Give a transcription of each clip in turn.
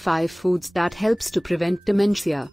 5 foods that helps to prevent dementia.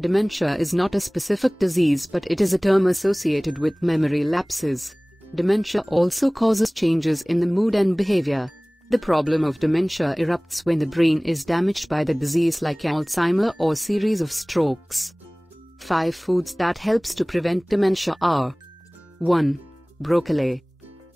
Dementia is not a specific disease but it is a term associated with memory lapses. Dementia also causes changes in the mood and behavior. The problem of dementia erupts when the brain is damaged by the disease like Alzheimer or series of strokes. 5 foods that helps to prevent dementia are 1. Broccoli.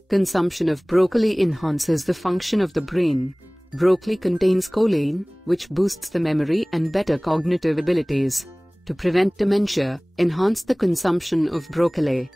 Consumption of broccoli enhances the function of the brain. Broccoli contains choline, which boosts the memory and better cognitive abilities. To prevent dementia, enhance the consumption of broccoli.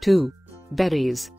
2. Berries.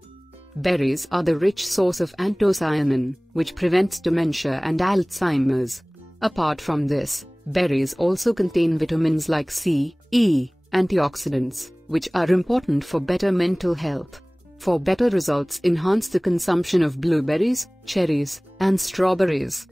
Berries are the rich source of anthocyanin, which prevents dementia and Alzheimer's. Apart from this, berries also contain vitamins like C, E, antioxidants, which are important for better mental health. For better results enhance the consumption of blueberries, cherries, and strawberries.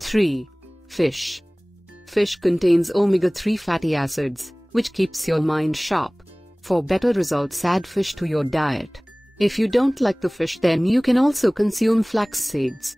3. Fish. Fish contains omega-3 fatty acids, which keeps your mind sharp. For better results add fish to your diet. If you don't like the fish then you can also consume flax seeds.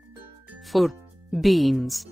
4. Beans.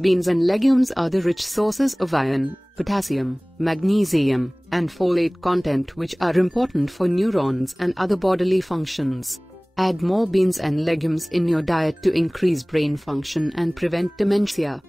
Beans and legumes are the rich sources of iron, potassium, magnesium, and folate content which are important for neurons and other bodily functions. Add more beans and legumes in your diet to increase brain function and prevent dementia.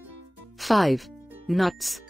5. Nuts.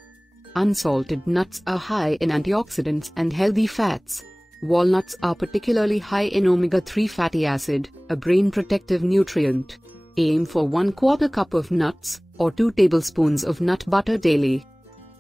Unsalted nuts are high in antioxidants and healthy fats. Walnuts are particularly high in omega-3 fatty acid, a brain protective nutrient. Aim for 1 quarter cup of nuts, or 2 tablespoons of nut butter daily.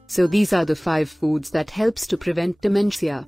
So these are the 5 foods that helps to prevent dementia.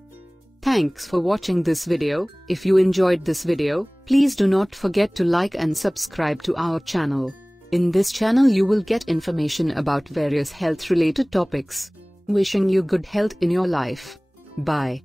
Thanks for watching this video. If you enjoyed this video, please do not forget to like and subscribe to our channel. In this channel you will get information about various health related topics. Wishing you good health in your life. Bye.